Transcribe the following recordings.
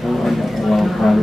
ทั้งวันอย่างวางพัน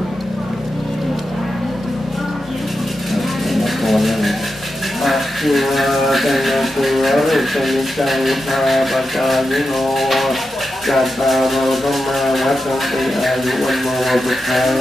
ละครนั่นปัจจุบันตังตัวรูปตังจังทาปจายิโนจัตตารโรธรรมาวัตังติอายุวันโมสุขัง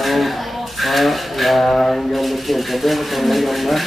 พระยางยมเกียรติกับเรื่องตรงนี้ยมนะ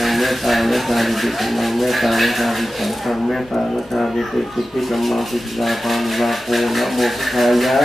ทางเมตตาเมตตาดิจิตมังเมตตาเมตตาดิสังฆังเมตตาเมตตาดิจิติติกัมมังปิจิตาปังวาโคนะโมพุทธายะ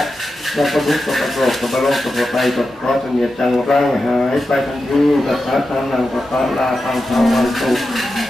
สัพพทุกข์สัพพโรคสัพพโรคสัพพภัยสัพพะเสนียจังร่างหายไปทันทีสัพพะทานังสัพพะลาพังภาวันตุ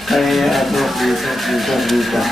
เตอะโชคดีโชคดีโชคดีจ้ะ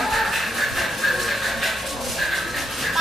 ไป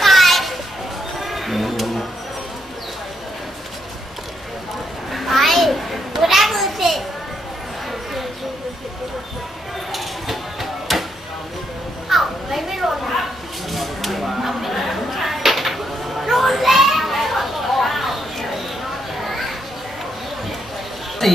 ไปเดี๋ยวโยมไปดูได้มือสิเอ้าไม่ไม่หล่นอะเอาไม่หล่นหล่นแล้ว สี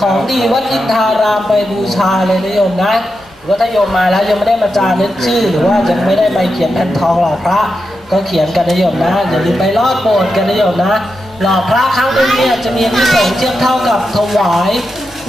ของดีวัดอินทารามไปบูชาเลยนะโยมนะหรือว่าถ้าโยมมาแล้วยังไม่ได้มาจารึกชื่อ หรือว่ายังไม่ได้ไปเขียนแผ่นทองหล่อพระ ก็เขียนกันนะโยมนะอย่าลืมไปรอดโบสถ์กันนะโยมนะ หล่อพระครั้งหนึงเนี่ยจะมีอานิสงส์เทียบเท่ากับถวาย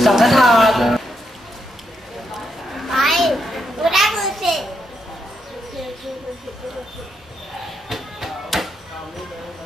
สังฆทานไปดูได้มือสิ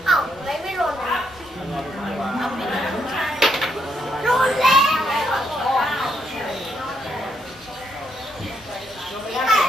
เอ้าไม่ไม่หล่นอะเอาไม่หล่นหล่นแล้ว อิ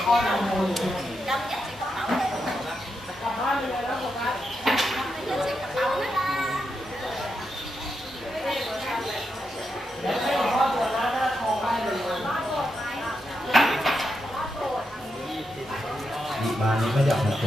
มานิไม่อยากมาเต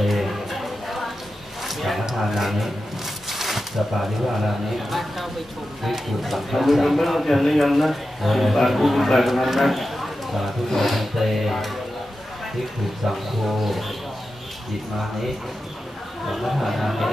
สังฆทานานิสปาริวารานิวิจุสังฆทำบุญสังไม่ต้องเขียนนิยมนะบาทบุญบาทกำนันนะสาธุโสทันเต วิจุสังโฆอิมานิสังฆทานานิ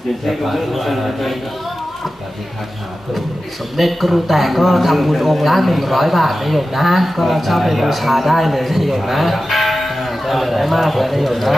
เขียนสใช้กับปาเรื่อริงวาการราเงินินปฏิคันหาตุสมเด็จครูแตกก็ทำบุญองค์ละ100บาทนะโยมนะ ก็เช่าไปบูชาได้เลยนะโยมนะอ่าก็เหลือไม่มากเลยนะโยมนะ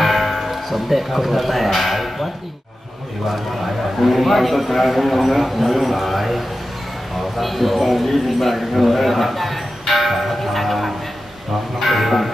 สมเด็จครูแตกวัดอินทั้งบริวารทั้งหลายเหล่าคุณนี้มีความศรัทธาของเรานะทั้งหลายขอตั้งสิโยบาทยี่สิบบาทก็ทำได้สัน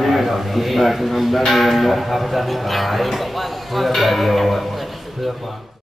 ททั้งที่หลายเหล่าสินี้บบาทำได้เงินขอนะงข้าพเจ้าทั้งหลายเพื่อประโยชน์เพื่อความ